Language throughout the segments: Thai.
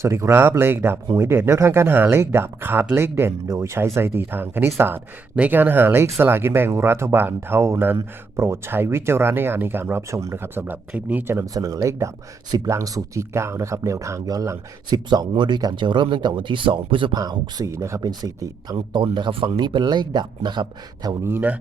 สวัสดีครับเลขดับหวยเด็ดแนวทางการหาเลขดับคัดเลขเด่น โดยใช้สถิติทางคณิตศาสตร์ ในการหาเลขสลากกินแบ่งรัฐบาลเท่านั้น โปรดใช้วิจารณญาณในการรับชมนะครับสำหรับคลิปนี้จะนำเสนอเลขดับ 10 ลางสูตรที่9นะครับแนวทางย้อนหลัง 12 งวดด้วยกันจะเริ่มตั้งแต่วันที่ 2 พฤษภาคม64นะครับเป็นสถิติทั้งต้นนะครับฝั่งนี้เป็นเลขดับนะครับแถวนี้นะ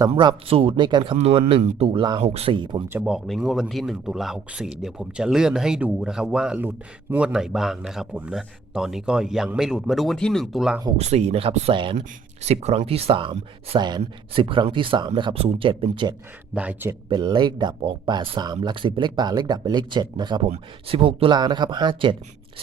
สำหรับสูตรในการคำนวณ 1 ตุลา 64 ผมจะบอกในงวดวันที่ 1 ตุลา 64 เดี๋ยวผมจะเลื่อนให้ดูนะครับว่าหลุดงวดไหนบ้างนะครับผมนะ ตอนนี้ก็ยังไม่หลุดมาดูวันที่ 1 ตุลา 64 นะครับแสน 10 ครั้งที่ 3 แสน 10 ครั้งที่ 3 นะครับ 07 เป็น 7 ได้ 7 เป็นเลขดับออก 83 หลัก 10 เป็นเลข8เลขดับเป็นเลข 7 นะครับผม 16 ตุลานะครับ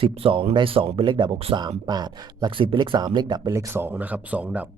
57 12 ได้ 2 เป็นเลขดับออก 3 8 หลัก 10 เป็นเลข 3 เลขดับเป็นเลข2นะครับ2ดับ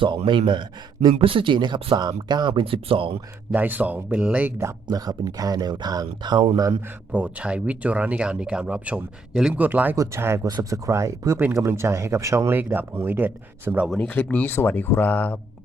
2 ไม่มา 1 พฤศจิกนะครับ3 9 เป็น 12 ได้ 2 เป็นเลขดับนะครับ เป็นแค่แนวทางเท่านั้น โปรดใช้วิจารณญาณในการรับชม อย่าลืมกดไลค์ กดแชร์ กด Subscribe เพื่อเป็นกำลังใจให้กับช่องเลขดับหวยเด็ดสำหรับวันนี้คลิปนี้สวัสดีครับ